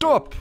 stop!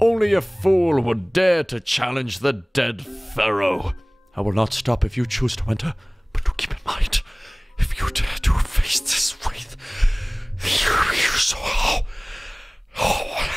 Only a fool would dare to challenge the dead pharaoh. I will not stop if you choose to enter, but do keep in mind, if you dare to face this wraith, you, you so oh, oh.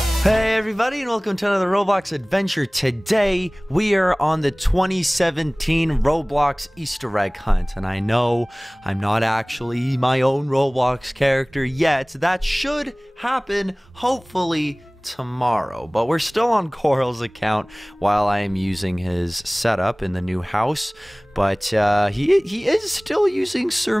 Hey everybody and welcome to another Roblox adventure. Today we are on the 2017 Roblox Easter egg hunt and I know I'm not actually my own Roblox character yet. That should happen hopefully tomorrow. But we're still on Corl's account while I am using his setup in the new house. But uh, he, he is still using Sir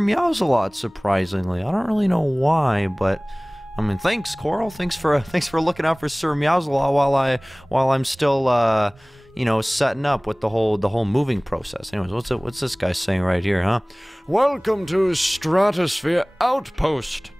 Meows a lot, surprisingly. I don't really know why, but... I mean, thanks, Corl. Thanks for thanks for looking out for Sir Meows a Lot while I while I'm still uh, you know setting up with the whole the whole moving process. Anyways, what's it, what's this guy saying right here, huh? Welcome to Stratosphere Outpost.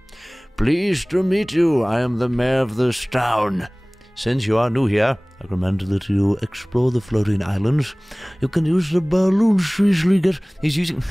Pleased to meet you. I am the mayor of this town. Since you are new here, I recommend that you explore the floating islands. You can use the balloons to easily get. He's using.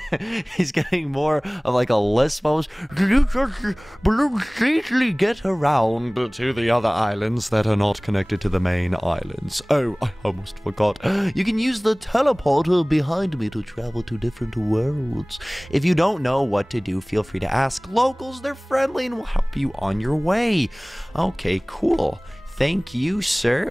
he's getting more of like a almost. You just balloons easily get around to the other islands that are not connected to the main islands. Oh, I almost forgot. You can use the teleporter behind me to travel to different worlds. If you don't know what to do, feel free to ask locals. They're friendly and will help you on your way. Okay, cool. Thank you, sir.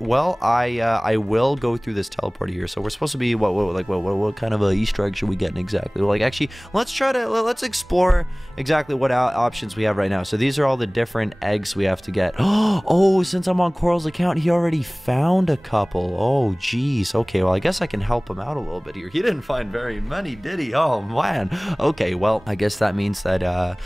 Well, I uh, I will go through this teleporter here. So we're supposed to be what, what like what, what, what kind of a Easter egg should we get exactly? Like actually, let's try to let's explore exactly what options we have right now. So these are all the different eggs we have to get. Oh, since I'm on Corl's account, he already found a couple. Oh, geez. Okay, well I guess I can help him out a little bit here. He didn't find very many, did he? Oh man. Okay, well I guess that means that uh,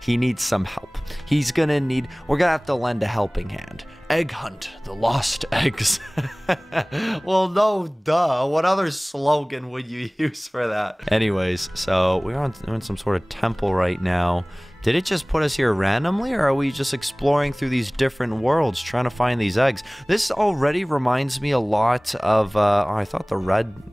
he needs some help. He's gonna need. We're gonna have to lend a helping hand. Egg Hunt, the Lost Eggs. well, no, duh. What other slogan would you use for that? Anyways, so we're on, we're in some sort of temple right now. Did it just put us here randomly, or are we just exploring through these different worlds, trying to find these eggs? This already reminds me a lot of. Uh, oh, I thought the red,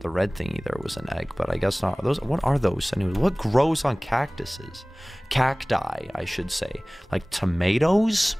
the red thingy there was an egg, but I guess not. Those, what are those? Anyway, what grows on cactuses? Cacti, I should say, like tomatoes.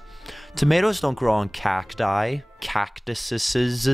Tomatoes don't grow on cacti, cactuses.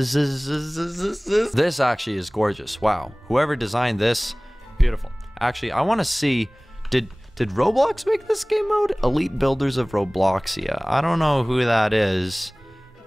This actually is gorgeous. Wow. Whoever designed this, beautiful. Actually, I want to see, did did Roblox make this game mode? Elite Builders of Robloxia. I don't know who that is,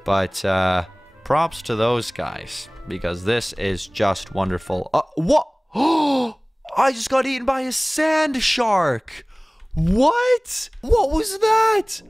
but uh, props to those guys because this is just wonderful. Uh, what? Oh, I just got eaten by a sand shark. What? What was that?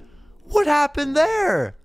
What happened there?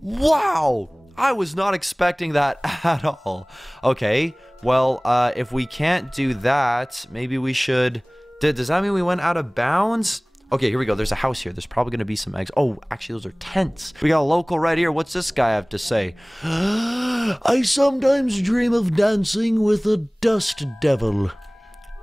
Wow. I was not expecting that at all. Okay, well, uh, if we can't do that, maybe we should... Does that mean we went out of bounds? Okay, here we go. There's a house here. There's probably going to be some eggs. Oh, actually, those are tents. We got a local right here. What's this guy have to say? I sometimes dream of dancing with a dust devil.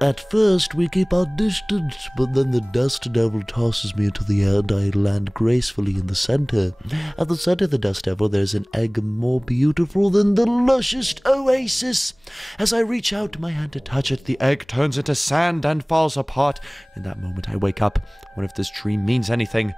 At first, we keep our distance, but then the dust devil tosses me into the air and I land gracefully in the center. At the center of the dust devil, there's an egg more beautiful than the lushest oasis. As I reach out my hand to touch it, the egg turns into sand and falls apart. In that moment, I wake up. What if this dream means anything?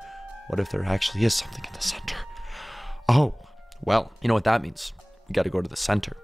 What if there actually is something in the center? Oh, well, you know what that means. We gotta go to the center.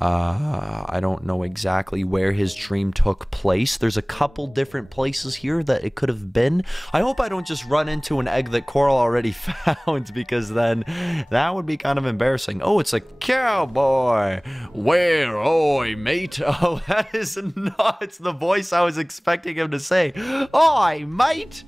Uh, I don't know exactly where his dream took place. There's a couple different places here that it could have been. I hope I don't just run into an egg that Corl already found because then that would be kind of embarrassing. Oh, it's a cowboy. Where, oi, mate? Oh, that is not the voice I was expecting him to say. Oi, mate.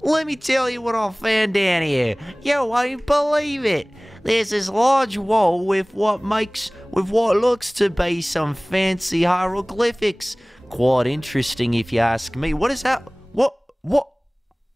Let me tell you what I found down here. You won't believe it. There's this large wall with what makes with what looks to be some fancy hieroglyphics. Quite interesting if you ask me. What is that? What what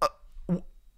uh,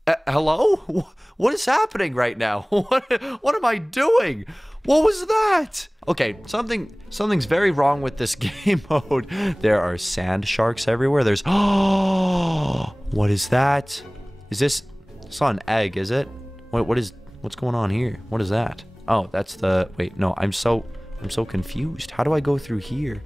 uh, hello? What is happening right now? What what am I doing? What was that? Okay, something something's very wrong with this game mode. There are sand sharks everywhere. There's oh, what is that? Is this? It's not an egg, is it? What what is What's going on here? What is that? Oh, that's the... Wait, no, I'm so... I'm so confused. How do I go through here?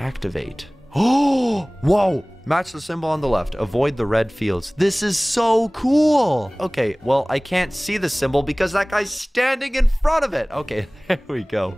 Activate. Oh, whoa. Match the symbol on the left. Avoid the red fields. This is so cool. Okay, well, I can't see the symbol because that guy's standing in front of it. Okay, there we go.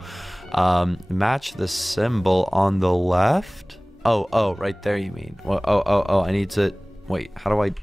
Um, match the symbol on the left. Oh, oh, right there you mean. Well, oh, oh, oh, I need to... Wait, how do I...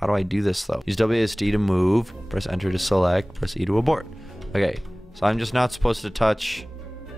How do I do this, though? Use WASD to move. Press enter to select. Press E to abort. Okay, so I'm just not supposed to touch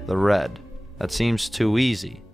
the red. That seems too easy.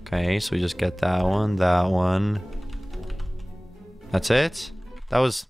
Okay, so we just get that one, that one. That's it? That was...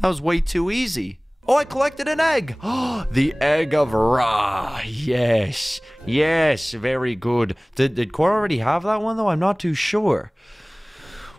That was way too easy. Oh, I collected an egg. the egg of Ra. Yes. Yes, very good. Did, did Corl already have that one, though? I'm not too sure.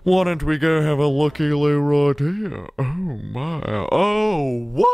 Why don't we go have a looky loo right here? Oh, my. Oh, what?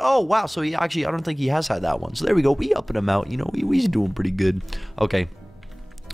Oh, wow. So he actually, I don't think he has had that one. So there we go. We upping him out. You know, he, he's doing pretty good. Okay.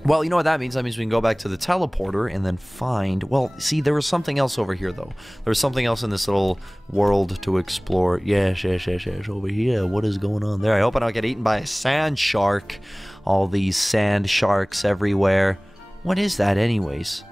Well, you know what that means? That means we can go back to the teleporter and then find... Well, see, there was something else over here, though. There was something else in this little world to explore. Yes, yes, yes, yes, over here. What is going on there? I hope I don't get eaten by a sand shark. All these sand sharks everywhere. What is that, anyways?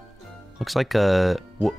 Looks like a... What?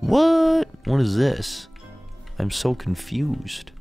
What? What is this? I'm so confused.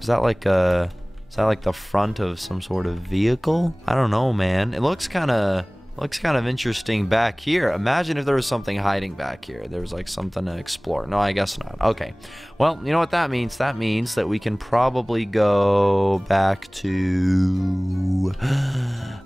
Is that like a... Is that like the front of some sort of vehicle? I don't know, man. It looks kind of looks kind of interesting back here. Imagine if there was something hiding back here. There was like something to explore. No, I guess not. Okay. Well, you know what that means? That means that we can probably go back to...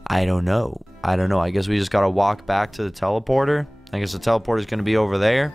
I don't know. I don't know. I guess we just got to walk back to the teleporter. I guess the teleporter is going to be over there.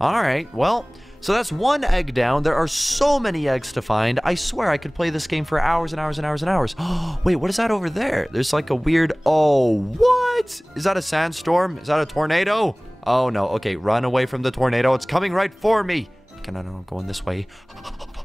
All right. Well... So that's one egg down. There are so many eggs to find. I swear I could play this game for hours and hours and hours and hours. Wait, what is that over there? There's like a weird... Oh, what? Is that a sandstorm? Is that a tornado? Oh, no. Okay, run away from the tornado. It's coming right for me. Can I not go in this way?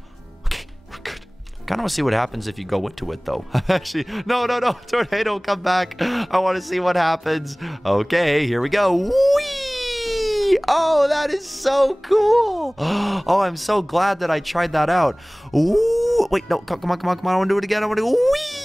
kind of want to see what happens if you go into it, though. Actually, no, no, no. Tornado, come back. I want to see what happens. Okay, here we go. Whee! Oh, that is so cool. Oh, I'm so glad that I tried that out. Ooh, wait, no, come on, come on, come on. I want to do it again. I want to go. wee.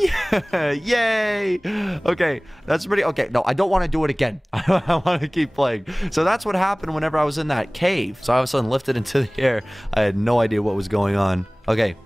Yay! Okay, that's pretty. Okay, no, I don't want to do it again. I want to keep playing. So that's what happened whenever I was in that cave. So I was sudden lifted into the air. I had no idea what was going on. Okay,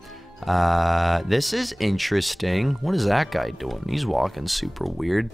uh, this is interesting. What is that guy doing? He's walking super weird.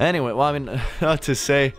Anyway, well, I mean, not to say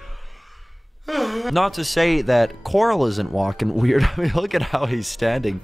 not to say that Corl isn't walking weird. I mean, look at how he's standing.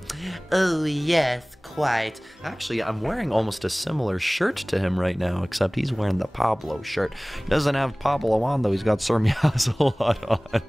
Oh, yes, quite. Actually, I'm wearing almost a similar shirt to him right now, except he's wearing the Pablo shirt. He doesn't have Pablo on, though. He's got Sir Meow-a-Lot on.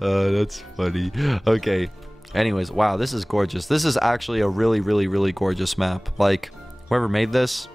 Uh, that's funny. Okay. Anyways, wow, this is gorgeous. This is actually a really, really, really gorgeous map. Like, whoever made this,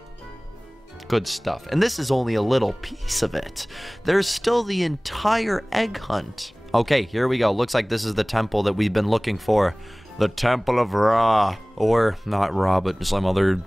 good stuff. And this is only a little piece of it. There's still the entire egg hunt. Okay, here we go. Looks like this is the temple that we've been looking for. The Temple of Ra. Or not Ra, but some other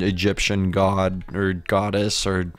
Egyptian god or goddess or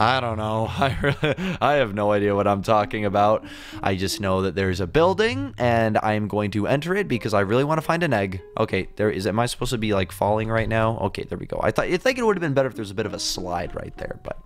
I don't know. I really, I have no idea what I'm talking about. I just know that there's a building and I'm going to enter it because I really want to find an egg. Okay, there is. Am I supposed to be like falling right now? Okay, there we go. I thought I think it would have been better if there's a bit of a slide right there, but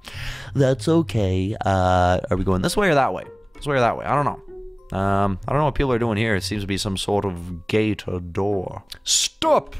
that's okay. Uh, are we going this way or that way? This way or that way? I don't know. Um, I don't know what people are doing here. It seems to be some sort of gate or door. Stop!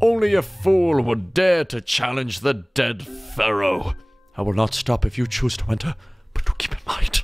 Only a fool would dare to challenge the dead pharaoh. I will not stop if you choose to enter, but do keep in mind,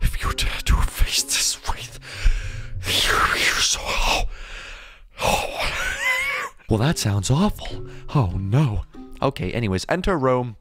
if you dare to face this wraith, you so. Oh, oh. well, that sounds awful. Oh no. Okay, anyways, enter Rome.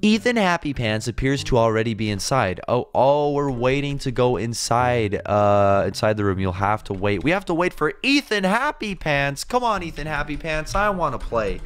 Ethan Happy Pants appears to already be inside. Oh, oh, we're waiting to go inside, uh, inside the room. You'll have to wait. We have to wait for Ethan Happy Pants. Come on, Ethan Happy Pants. I want to play.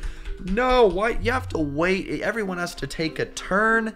No, why? You have to wait. Everyone has to take a turn.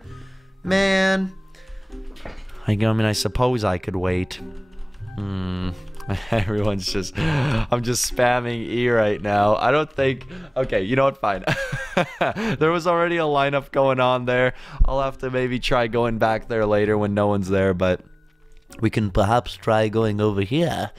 Man. I mean, I suppose I could wait. Hmm. Everyone's just, I'm just spamming E right now. I don't think, okay, you know what, fine. there was already a lineup going on there. I'll have to maybe try going back there later when no one's there, but we can perhaps try going over here,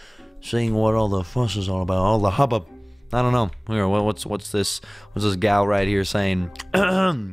seeing what all the fuss is all about, all the hubbub. I don't know. Here, what's what's this? What's this gal right here saying? oh,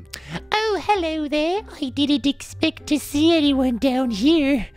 hello there. I didn't expect to see anyone down here.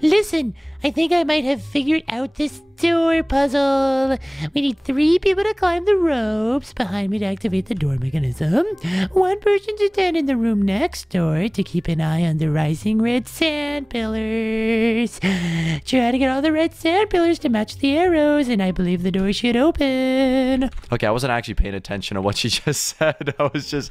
Listen, I think I might have figured out this door puzzle. We need three people to climb the ropes behind me to activate the door mechanism. One person to stand in the room next door to keep an eye on the rising red sand pillars. Try to get all the red sand pillars to match the arrows, and I believe the door should open. Okay, I wasn't actually paying attention to what she just said. I was just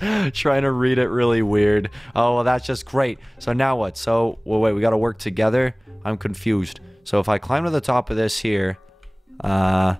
trying to read it really weird. Oh, well, that's just great. So now what? So, well, wait, we got to work together? I'm confused. So if I climb to the top of this here, uh,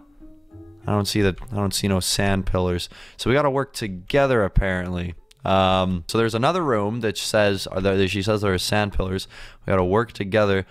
I don't see the, I don't see no sand pillars. So we got to work together apparently. Um, so there's another room that says, there, she says there are sand pillars. We got to work together.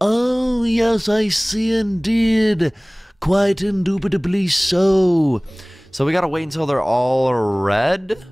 Oh, yes, I see indeed. Quite indubitably so. So we got to wait until they're all red,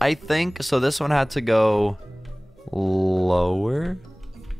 I think. So this one had to go lower.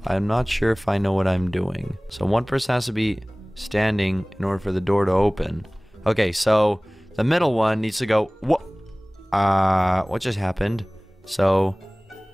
I'm not sure if I know what I'm doing. So one person has to be standing in order for the door to open. Okay, so the middle one needs to go. What? Uh, what just happened? So,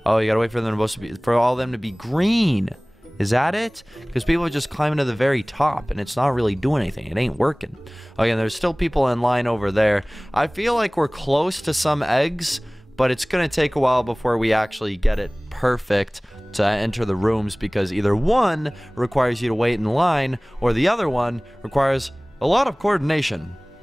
oh, you gotta wait for them to be for all of them to be green. Is that it? Because people are just climbing to the very top and it's not really doing anything. It ain't working. Okay, and there's still people in line over there. I feel like we're close to some eggs, but it's gonna take a while before we actually get it perfect to enter the rooms because either one requires you to wait in line or the other one requires a lot of coordination.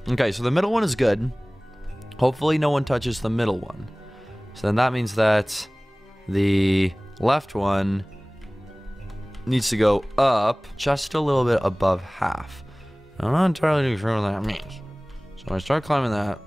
Okay, so the middle one is good. Hopefully no one touches the middle one. So then that means that the left one needs to go up just a little bit above half. I'm not entirely sure what that means. So I start climbing that.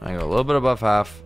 I go a little bit above half.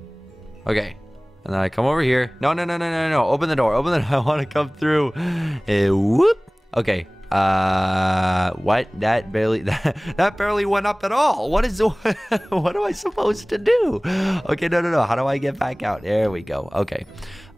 Okay, and then I come over here. No, no, no, no, no, no. Open the door. Open the door. I want to come through. Uh, whoop. Okay. Uh, what? That barely, that, that barely went up at all. What is, what am I supposed to do? Okay, no, no, no. How do I get back out? There we go. Okay.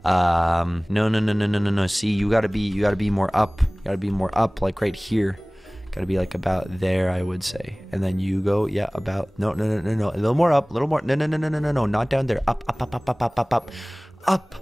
Um, no, no, no, no, no, no, no. See, you gotta be, you gotta be more up. You gotta be more up, like right here. Gotta be like about there, I would say. And then you go, yeah, about, no, no, no, no, no. A little more up, a little more. No, no, no, no, no, no, no. Not down there. Up, up, up, up, up, up, up, up. Up,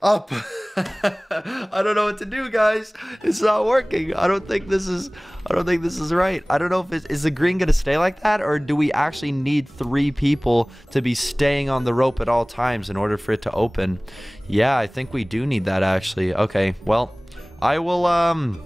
up. I don't know what to do, guys. It's not working. I don't think this is, I don't think this is right. I don't know if it's, is the green gonna stay like that or do we actually need three people to be staying on the rope at all times in order for it to open? Yeah, I think we do need that actually. Okay, well, I will, um,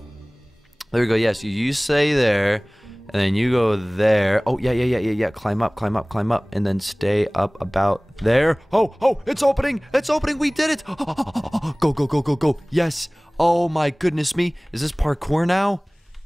there we go. Yes, you, stay there, and then you go there. Oh, yeah, yeah, yeah, yeah, yeah. Climb up, climb up, climb up, and then stay up about there. Oh, oh, it's opening. It's opening. We did it. go, go, go, go, go. Yes. Oh, my goodness me. Is this parkour now?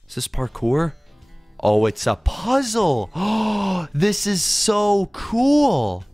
Is this parkour? Oh, it's a puzzle. Oh, this is so cool.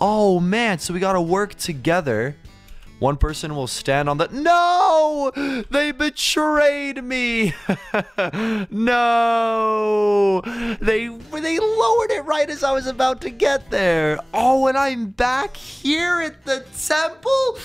Oh, man. So we got to work together. One person will stand on the. No! They betrayed me! no! They they lowered it right as I was about to get there. Oh, and I'm back here at the temple?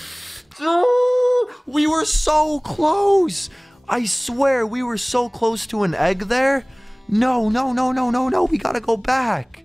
Oh, we were so close. I swear we were so close to an egg there. No, no, no, no, no, no. We gotta go back.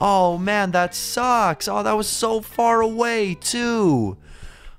Oh man, that sucks. Oh, that was so far away, too.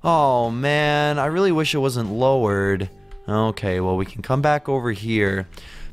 Oh, man. I really wish it wasn't lowered. Okay, well, we can come back over here.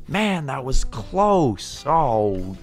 Man, that was close. Oh,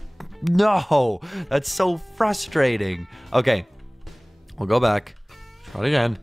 no. That's so frustrating. Okay. We'll go back. Try it again.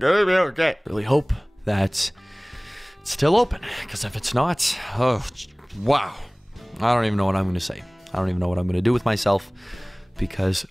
Okay. Really hope that it's still open. Because if it's not, oh, wow. I don't even know what I'm going to say. I don't even know what I'm going to do with myself. Because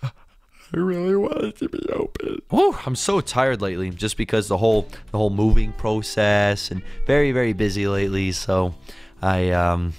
I really wanted to be open. Oh, I'm so tired lately, just because the whole the whole moving process and very very busy lately. So, I um,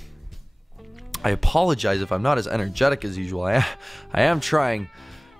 I apologize if I'm not as energetic as usual. I I am trying.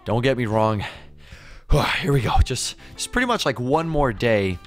Don't get me wrong. Here we go. Just just pretty much like one more day.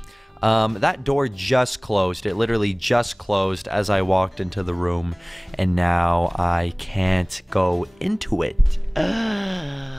Um, that door just closed. It literally just closed as I walked into the room, and now I can't go into it.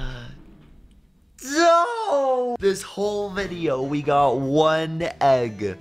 No! This whole video, we got one egg.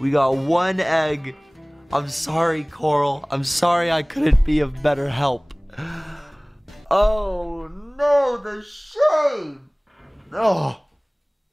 We got one egg. I'm sorry, Corl. I'm sorry I couldn't be of better help. Oh, no, the shame. Oh,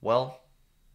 well,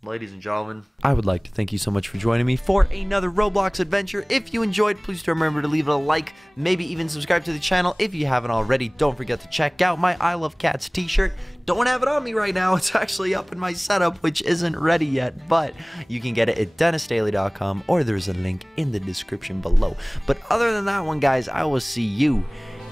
ladies and gentlemen, I would like to thank you so much for joining me for another Roblox adventure. If you enjoyed, please do remember to leave it a like, maybe even subscribe to the channel. If you haven't already, don't forget to check out my I Love Cats t-shirt. Don't have it on me right now. It's actually up in my setup, which isn't ready yet, but you can get it at DenisDaily.com or there's a link in the description below. But other than that one, guys, I will see you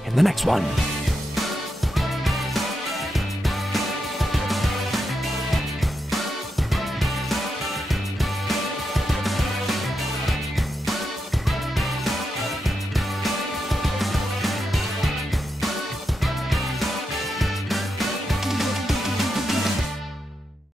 in the next one.